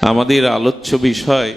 আমাদের আলোচ্য বিষয়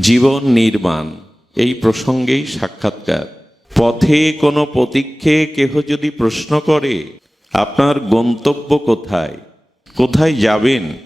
জীবন নির্মাণ। এই প্রসঙ্গেই সাক্ষাৎকার। পথে কোনো প্রতীক্ষে কেহ যদি প্রশ্ন করে, আপনার গন্তব্য কোথায়? কোথায় যাবেন?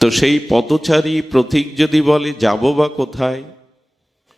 তো সেই পথচারী প্রতীক যদি বলে, যাব বা কোথায়?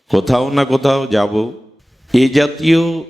কোথাও না কোথাও যাব। এ জাতীয়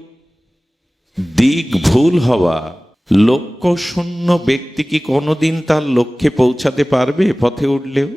দিক ভুল হওয়া লক্ষ্য শূন্য ব্যক্তি কি কোনোদিন তার লক্ষ্যে পৌঁছাতে পারবে পথে উঠলেও?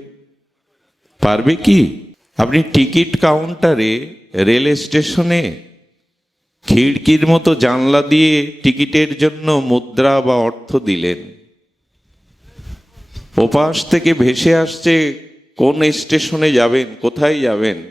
পারবে কি? আপনি টিকিট কাউন্টারে, রেল স্টেশনে, খিড়কির মতো জানলা দিয়ে টিকিটের জন্য মুদ্রা বা অর্থ দিলেন। ওপাশ থেকে ভেসে আসছে, কোন স্টেশনে যাবেন, কোথায় যাবেন?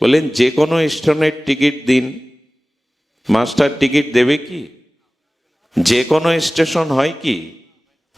বলেন, যে কোনো স্টেশনের টিকিট দিন। মাস্টার টিকিট দেবে কি? যে কোনো স্টেশন হয় কি,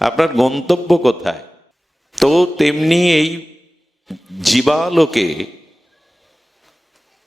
আপনার গন্তব্য কোথায়? তো তেমনি এই জীবালোকে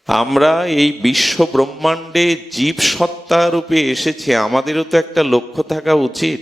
আমরা এই বিশ্ব ব্রহ্মাণ্ডে জীব সত্তা রূপে এসেছি, আমাদেরও তো একটা লক্ষ্য থাকা উচিত।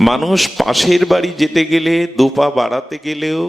মানুষ পাশের বাড়ি যেতে গেলে দুপা বাড়াতে গেলেও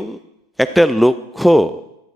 একটা লক্ষ্য,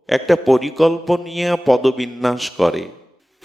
একটা পরিকল্পনীয় পদবিন্যাস করে।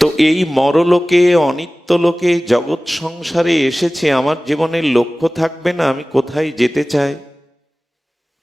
তো এই মরলোকে অনিত্য লোকে জগৎ সংসারে এসেছে, আমার জীবনের লক্ষ্য থাকবে না, আমি কোথায় যেতে চাই?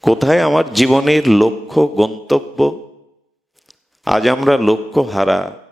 কোথায় আমার জীবনের লক্ষ্য, গন্তব্য? আজ আমরা লক্ষ্য হারা।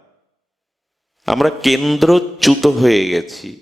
আমরা কেন্দ্রচ্যুত হয়ে গেছি।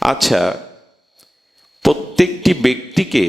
আচ্ছা প্রত্যেকটি ব্যক্তিকে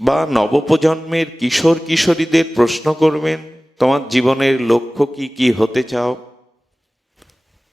বা নবপ্রজন্মের কিশোর কিশোরীদের প্রশ্ন করবেন, তোমার জীবনের লক্ষ্য কি কি হতে চাও?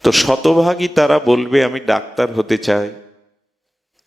তো শতভাগই তারা বলবে, আমি ডাক্তার হতে চাই।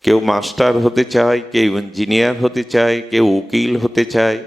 কেউ মাস্টার হতে চায় কেউ ইঞ্জিনিয়ার হতে চায় কেউ উকিল হতে চায়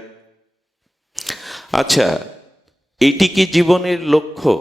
আচ্ছা এটি কি জীবনের লক্ষ্য?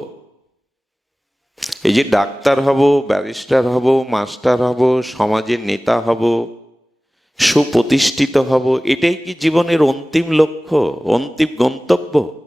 এই যে ডাক্তার হব, ব্যারিস্টার হব, মাস্টার হব, সমাজের নেতা হব, সুপ্রতিষ্ঠিত হব, এটাই কি জীবনের অন্তিম লক্ষ্য, অন্তিম গন্তব্য?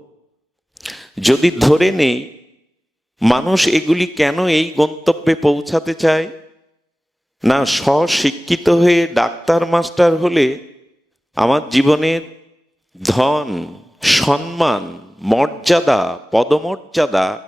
যদি ধরে নেই মানুষ এগুলি কেন এই গন্তব্যে পৌঁছাতে চায়? না, স্বশিক্ষিত হয়ে ডাক্তার, মাস্টার হলে আমার জীবনের ধন, সম্মান, মর্যাদা, পদমর্যাদা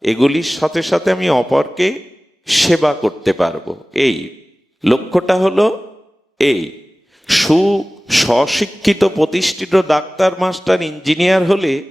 এগুলির সাথে সাথে আমি অপরকে সেবা করতে পারব। এই লক্ষ্যটা হলো এই। সু, স্বশিক্ষিত প্রতিষ্ঠিত ডাক্তার, মাস্টার, ইঞ্জিনিয়ার হলে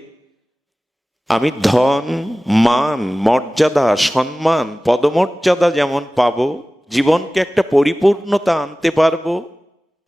আমি ধন, মান, মর্যাদা, সম্মান, পদমর্যাদা যেমন পাব, জীবনকে একটা পরিপূর্ণতা আনতে পারব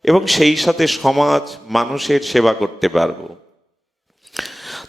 এবং সেই সাথে সমাজ, মানুষের সেবা করতে পারব।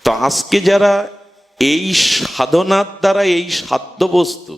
তো আজকে যারা এই সাধনার দ্বারা এই সাধ্য বস্তু,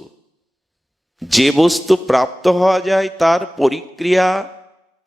যে বস্তু প্রাপ্ত হওয়া যায়, তার পরিক্রিয়া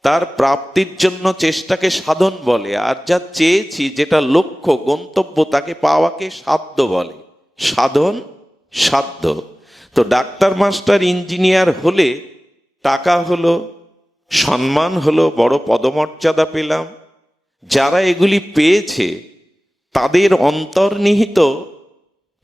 তার প্রাপ্তির জন্য চেষ্টাকে সাধন বলে, আর যা চেয়েছি যেটা লক্ষ্য, গন্তব্য তাকে পাওয়াকে সাধ্য বলে। সাধন সাধ্য। তো ডাক্তার মাস্টার ইঞ্জিনিয়ার হলে টাকা হলো, সম্মান হলো, বড় পদমর্যাদা পেলাম। যারা এগুলি পেয়েছে, তাদের অন্তর্নিহিত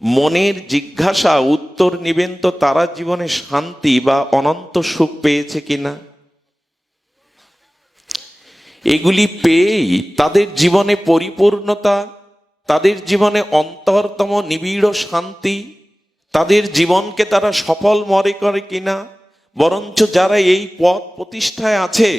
মনের জিজ্ঞাসা, উত্তর নিবেন তো তারা জীবনে শান্তি বা অনন্ত সুখ পেয়েছে কিনা। এগুলি পেয়েই তাদের জীবনে পরিপূর্ণতা, তাদের জীবনে অন্তরতম নিবিড় শান্তি, তাদের জীবনকে তারা সফল মনে করে কিনা, বরঞ্চ যারা এই পথ প্রতিষ্ঠায় আছে,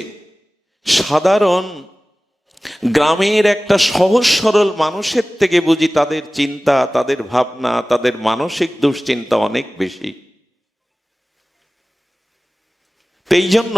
সাধারণ গ্রামের একটা সহজ সরল মানুষের থেকে বুঝি তাদের চিন্তা, তাদের ভাবনা, তাদের মানসিক দুশ্চিন্তা অনেক বেশি। এই জন্য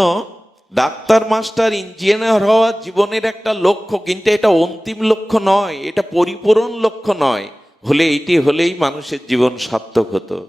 ডাক্তার, মাস্টার, ইঞ্জিনিয়ার হওয়া জীবনের একটা লক্ষ্য, কিন্তু এটা অন্তিম লক্ষ্য নয়, এটা পরিপূরণ লক্ষ্য নয়। হলে এটি হলেই মানুষের জীবন সার্থক হতো।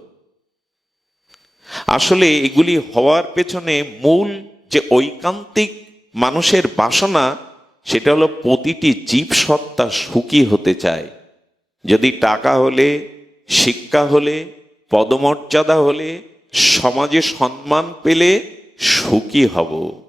আসলে এগুলি হওয়ার পেছনে মূল যে ঐকান্তিক মানুষের বাসনা, সেটা হলো প্রতিটি জীব সত্তা সুখী হতে চায়। যদি টাকা হলে, শিক্ষা হলে, পদমর্যাদা হলে, সমাজে সম্মান পেলে সুখী হব।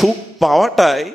সুখ পাওয়াটাই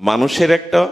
মানুষের একটা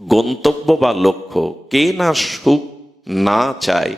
গন্তব্য বা লক্ষ্য। কে না সুখ না চায়?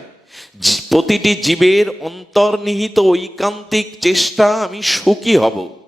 প্রতিটি জীবের অন্তর্নিহিত ঐকান্তিক চেষ্টা আমি সুখী হব।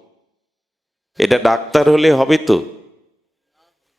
এটা ডাক্তার হলে হবে তো?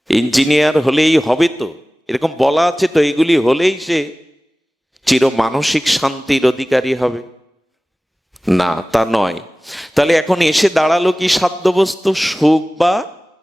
ইঞ্জিনিয়ার হলেই হবে তো? এরকম বলা আছে তো, এগুলি হলেই সে চির মানসিক শান্তির অধিকারী হবে। না, তা নয়। তাহলে এখন এসে দাঁড়াল কি সাধ্যবস্তু, সুখ বা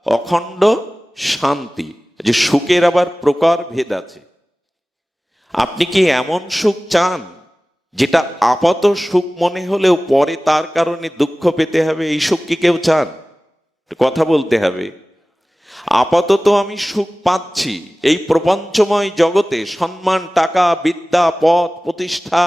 অখণ্ড শান্তি? যে সুখের আবার প্রকার ভেদ আছে। আপনি কি এমন সুখ চান, যেটা আপাত সুখ মনে হলেও পরে তার কারণে দুঃখ পেতে হবে? এই সুখ কি কেউ চান? কথা বলতে হবে। আপাতত আমি সুখ পাচ্ছি। এই প্রপঞ্চময় জগতে সম্মান, টাকা, বিদ্যা পদ প্রতিষ্ঠা,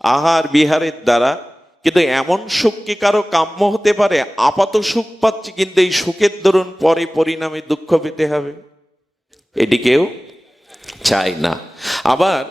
আহার, বিহারের দ্বারা কিন্তু এমন সুখ কি কারও কাম্য হতে পারে, আপাত সুখ পাচ্ছি, কিন্তু এই সুখের দরুন পরে পরিণামে দুঃখ পেতে হবে। এটি কেউ চায় না। আবার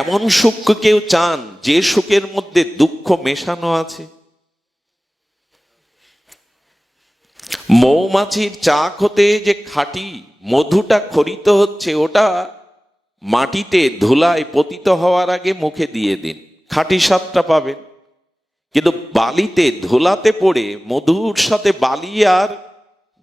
এমন সুখ কেউ চান, যে সুখের মধ্যে দুঃখ মেশানো আছে। মৌমাছির চাক হতে যে খাঁটি মধুটা খরিত হচ্ছে, ওটা মাটিতে ধুলায় পতিত হওয়ার আগে মুখে দিয়ে দিন। খাঁটি স্বাদটা পাবেন। কিন্তু বালিতে ধুলাতে পড়ে মধুর সাথে বালি আর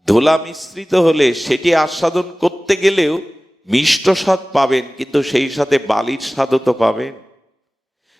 ধুলা মিশ্রিত হলে সেটি আস্বাদন করতে গেলেও মিষ্ট স্বাদ পাবেন, কিন্তু সেই সাথে বালির স্বাদও তো পাবেন।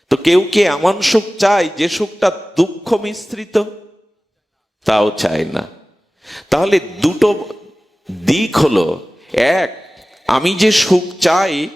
তো কেউ কি এমন সুখ চায় যে সুখটা দুঃখ মিশ্রিত? তাও চায় না। তাহলে দুটো দিক হলো, এক, আমি যে সুখ চাই,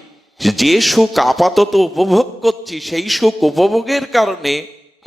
যে সুখ আপাতত উপভোগ করছি, সেই সুখ উপভোগের কারণে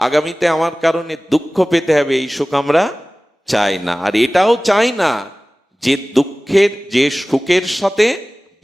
আগামীতে আমার কারণে দুঃখ পেতে হবে, এই সুখ আমরা চাই না। আর এটাও চাই না যে দুঃখের, যে সুখের সাথে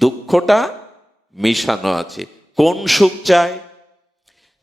দুঃখটা মিশানো আছে। কোন সুখ চায়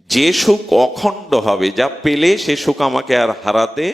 যে সুখ অখণ্ড হবে, যা পেলে সে সুখ আমাকে আর হারাতে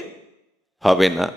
হবে না।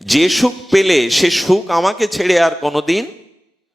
যে সুখ পেলে সে সুখ আমাকে ছেড়ে আর কোনোদিন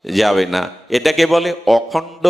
যাবে না। এটাকে বলে অখণ্ড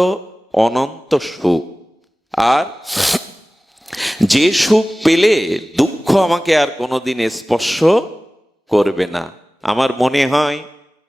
অনন্ত সুখ। আর যে সুখ পেলে দুঃখ আমাকে আর কোনোদিন স্পর্শ করবে না। আমার মনে হয়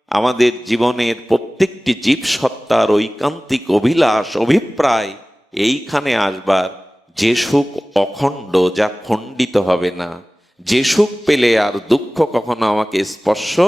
আমাদের জীবনের প্রত্যেকটি জীব সত্তার ঐকান্তিক অভিলাষ, অভিপ্রায় এইখানে আসবার। যে সুখ অখণ্ড, যা খণ্ডিত হবে না। যে সুখ পেলে আর দুঃখ কখনো আমাকে স্পর্শ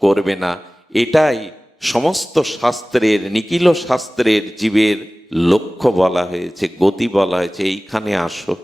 করবে না। এটাই সমস্ত শাস্ত্রের, নিখিল শাস্ত্রের জীবের লক্ষ্য বলা হয়েছে, গতি বলা হয়েছে, এইখানে আসো।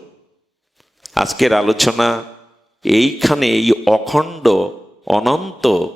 আজকের আলোচনা এইখানে এই অখণ্ড, অনন্ত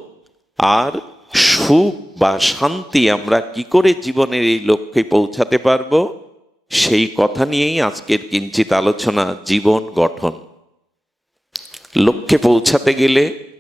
আর সুখ বা শান্তি আমরা কি করে জীবনের এই লক্ষ্যে পৌঁছাতে পারব? সেই কথা নিয়েই আজকের কিঞ্চিত আলোচনা, জীবন গঠন। লক্ষ্যে পৌঁছাতে গেলে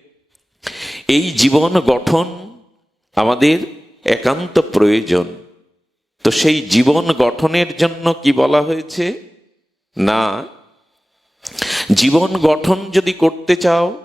এই জীবন গঠন আমাদের একান্ত প্রয়োজন। তো সেই জীবন গঠনের জন্য কি বলা হয়েছে? না জীবন গঠন যদি করতে চাও,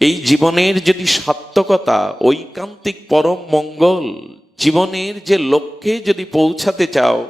এই জীবনের যদি সার্থকতা, ঐকান্তিক পরম মঙ্গল, জীবনের যে লক্ষ্যে যদি পৌঁছাতে চাও,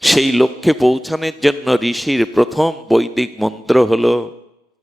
সেই লক্ষ্যে পৌঁছানোর জন্য ঋষির প্রথম বৈদিক মন্ত্র হল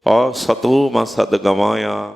অসতোমাসাদ গমায়া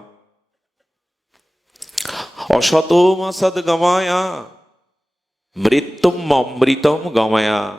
অসতোমাসাদ গমায়া মৃত্যুম অমৃতম গমায়া।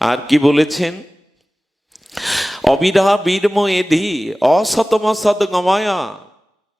আর কি বলেছেন? অবিরা বীরম এধি অসতমসদ গমায়া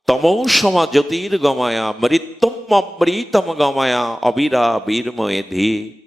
তমৌ সমা জ্যোতির গমায়া মৃত্যুম অমৃতম গমায়া অবিরা বীরম এধি।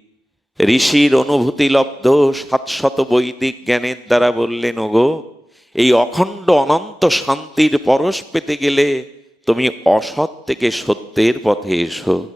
ঋষির অনুভূতি লব্ধ, সাতশত বৈদিক জ্ঞানের দ্বারা বললেন, ওগো, এই অখণ্ড অনন্ত শান্তির পরশ পেতে গেলে তুমি অসৎ থেকে সত্যের পথে এসো।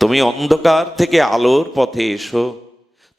তুমি অন্ধকার থেকে আলোর পথে এসো।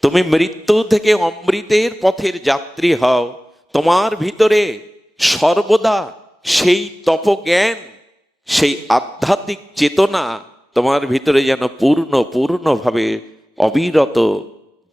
তুমি মৃত্যু থেকে অমৃতের পথের যাত্রী হও। তোমার ভিতরে সর্বদা সেই তপজ্ঞান, সেই আধ্যাত্মিক চেতনা তোমার ভিতরে যেন পূর্ণ পূর্ণভাবে অবিরত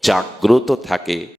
জাগ্রত থাকে।